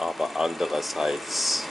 aber andererseits,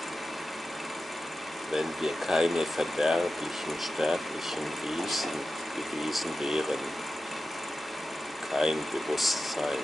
wenn wir keine verderblichen, sterblichen Wesen gewesen wären, kein Bewusstsein,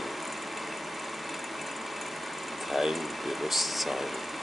kein Bewusstsein.